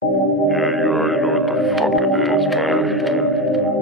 Yeah, you already know what the fuck it is, man.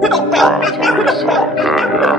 Fuck around, tell me it's all good, yeah.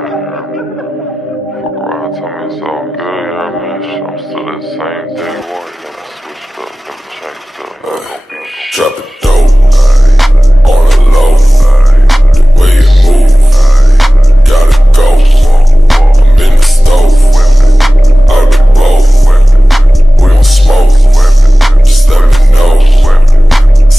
Fuck around, tell me it's all good, yeah, man. I'm still the same day, boy.